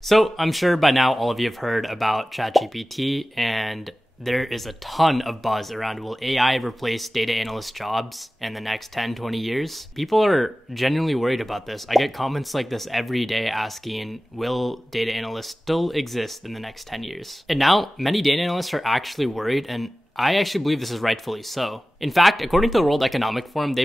So I'm sure by now all of you have heard about ChatGPT and there is a ton of buzz around will AI replace data analyst jobs in the next 10, 20 years? People are genuinely worried about this. I get comments like this every day asking, will data analysts still exist in the next 10 years? And now many data analysts are actually worried and I actually believe this is rightfully so. In fact, according to the World Economic Forum, they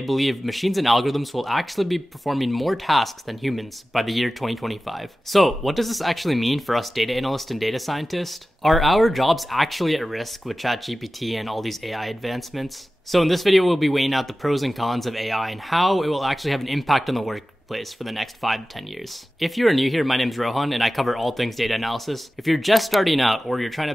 believe machines and algorithms will actually be performing more tasks than humans by the year 2025. So, what does this actually mean for us data analysts and data scientists? Are our jobs actually at risk with ChatGPT and all these AI advancements? So in this video, we'll be weighing out the pros and cons of AI and how it will actually have an impact on the work place for the next five to 10 years. If you are new here, my name is Rohan and I cover all things data analysis. If you're just starting out or you're trying to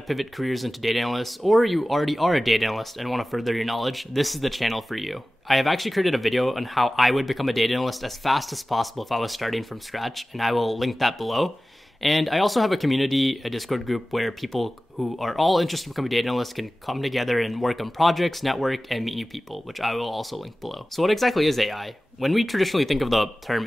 pivot careers into data analysts or you already are a data analyst and want to further your knowledge, this is the channel for you. I have actually created a video on how I would become a data analyst as fast as possible if I was starting from scratch and I will link that below. And I also have a community, a Discord group where people who are all interested in becoming data analysts can come together and work on projects, network, and meet new people, which I will also link below. So what exactly is AI? When we traditionally think of the term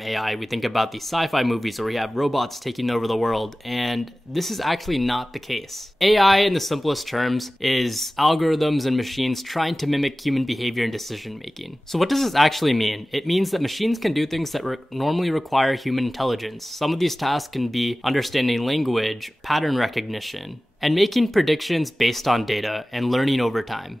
AI, we think about the sci-fi movies where we have robots taking over the world, and this is actually not the case. AI, in the simplest terms, is algorithms and machines trying to mimic human behavior and decision making. So what does this actually mean? It means that machines can do things that re normally require human intelligence. Some of these tasks can be understanding language, pattern recognition, and making predictions based on data and learning over time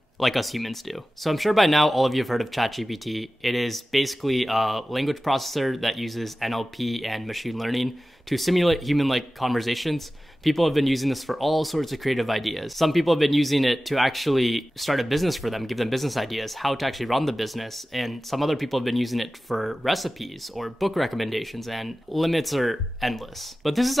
like us humans do. So I'm sure by now all of you have heard of ChatGPT. It is basically a language processor that uses NLP and machine learning to simulate human-like conversations People have been using this for all sorts of creative ideas. Some people have been using it to actually start a business for them, give them business ideas, how to actually run the business. And some other people have been using it for recipes or book recommendations, and limits are endless. But this is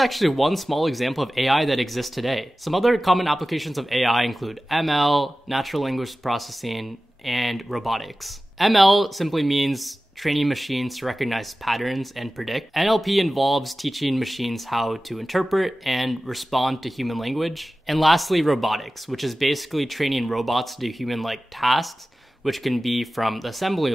actually one small example of AI that exists today. Some other common applications of AI include ML, natural language processing, and robotics. ML simply means training machines to recognize patterns and predict. NLP involves teaching machines how to interpret and respond to human language. And lastly, robotics, which is basically training robots to do human-like tasks which can be from the assembly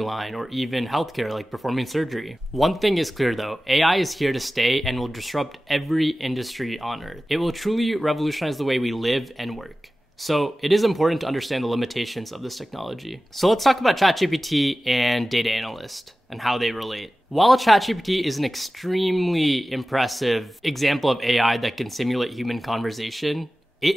line or even healthcare like performing surgery. One thing is clear though, AI is here to stay and will disrupt every industry on earth. It will truly revolutionize the way we live and work. So it is important to understand the limitations of this technology. So let's talk about ChatGPT and data analyst and how they relate. While ChatGPT is an extremely impressive example of AI that can simulate human conversation, it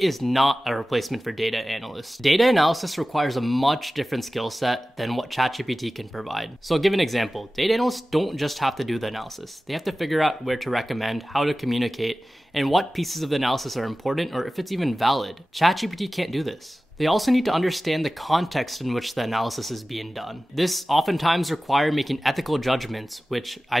is not a replacement for data analysts. Data analysis requires a much different skill set than what ChatGPT can provide. So I'll give an example. Data analysts don't just have to do the analysis. They have to figure out where to recommend, how to communicate, and what pieces of the analysis are important or if it's even valid. ChatGPT can't do this. They also need to understand the context in which the analysis is being done. This oftentimes requires making ethical judgments, which I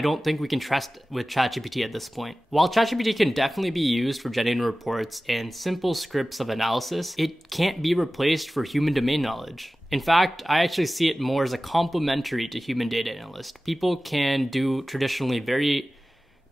don't think we can trust with ChatGPT at this point. While ChatGPT can definitely be used for generating reports and simple scripts of analysis, it can't be replaced for human domain knowledge. In fact, I actually see it more as a complementary to human data analyst. People can do traditionally very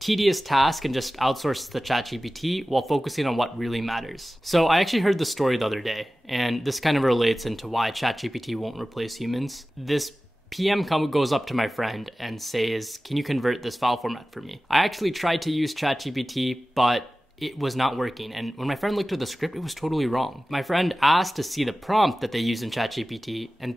tedious task and just outsource the ChatGPT while focusing on what really matters. So I actually heard the story the other day, and this kind of relates into why ChatGPT won't replace humans. This PM goes up to my friend and says, Can you convert this file format for me? I actually tried to use ChatGPT, but it was not working. And when my friend looked at the script, it was totally wrong. My friend asked to see the prompt that they use in ChatGPT, and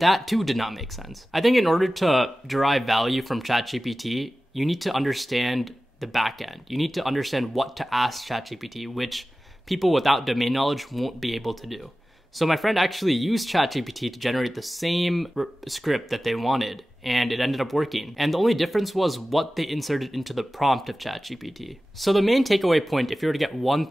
that too did not make sense. I think in order to derive value from ChatGPT, you need to understand the back end. You need to understand what to ask ChatGPT, which people without domain knowledge won't be able to do. So my friend actually used ChatGPT to generate the same script that they wanted, and it ended up working. And the only difference was what they inserted into the prompt of ChatGPT. So the main takeaway point, if you were to get one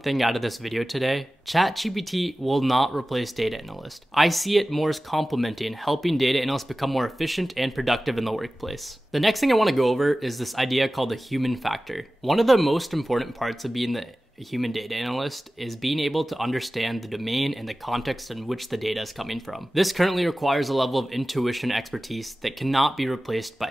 thing out of this video today, ChatGPT will not replace data analyst. I see it more as complementing, helping data analysts become more efficient and productive in the workplace. The next thing I want to go over is this idea called the human factor. One of the most important parts of being the a human data analyst is being able to understand the domain and the context in which the data is coming from. This currently requires a level of intuition expertise that cannot be replaced by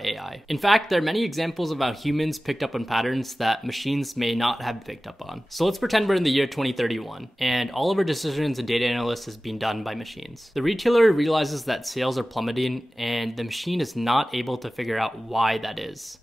AI. In fact, there are many examples of how humans picked up on patterns that machines may not have picked up on. So let's pretend we're in the year 2031 and all of our decisions and data analysis is being done by machines. The retailer realizes that sales are plummeting and the machine is not able to figure out why that is.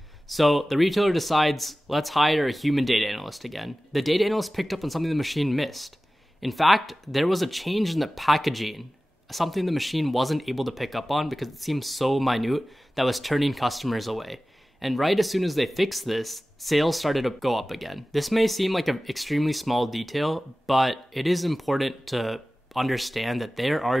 So the retailer decides, let's hire a human data analyst again. The data analyst picked up on something the machine missed. In fact, there was a change in the packaging, something the machine wasn't able to pick up on because it seemed so minute that was turning customers away. And right as soon as they fixed this, sales started to go up again. This may seem like an extremely small detail, but it is important to understand that there are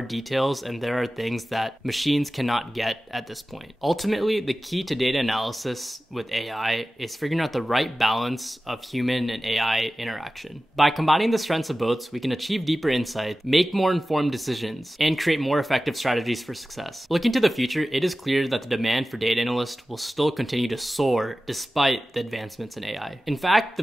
details and there are things that machines cannot get at this point. Ultimately, the key to data analysis with AI is figuring out the right balance of human and AI interaction. By combining the strengths of both, we can achieve deeper insight, make more informed decisions, and create more effective strategies for success. Looking to the future, it is clear that the demand for data analysts will still continue to soar despite the advancements in AI. In fact, the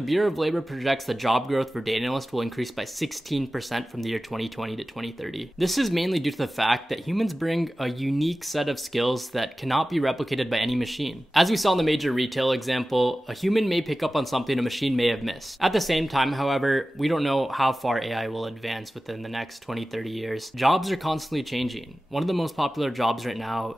Bureau of Labor projects that job growth for data analysts will increase by 16% from the year 2020 to 2030. This is mainly due to the fact that humans bring a unique set of skills that cannot be replicated by any machine. As we saw in the major retail example, a human may pick up on something a machine may have missed. At the same time, however, we don't know how far AI will advance within the next 20, 30 years. Jobs are constantly changing. One of the most popular jobs right now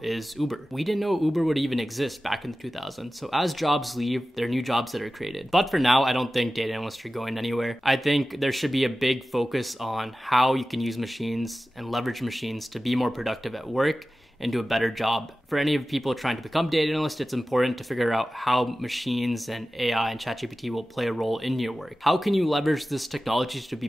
is Uber. We didn't know Uber would even exist back in the 2000s. So as jobs leave, there are new jobs that are created. But for now, I don't think data analysts are going anywhere. I think there should be a big focus on how you can use use machines and leverage machines to be more productive at work and do a better job. For any of people trying to become data analysts, it's important to figure out how machines and AI and ChatGPT will play a role in your work. How can you leverage this technology to be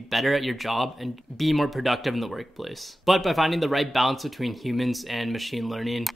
better at your job and be more productive in the workplace? But by finding the right balance between humans and machine learning,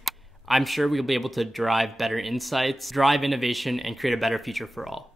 I'm sure we'll be able to drive better insights, drive innovation, and create a better future for all.